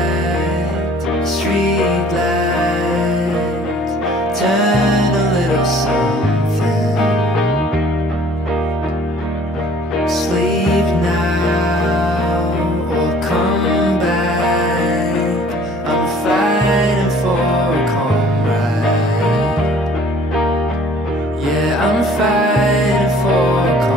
Midnight street lights turn a little song.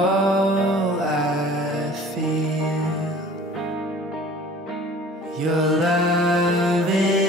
all I feel. Your loving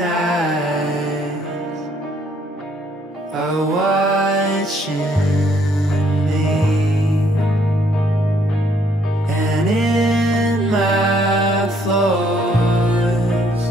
eyes are watching me, and in my flaws,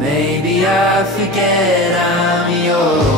maybe I forget I'm yours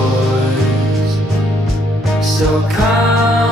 so calm.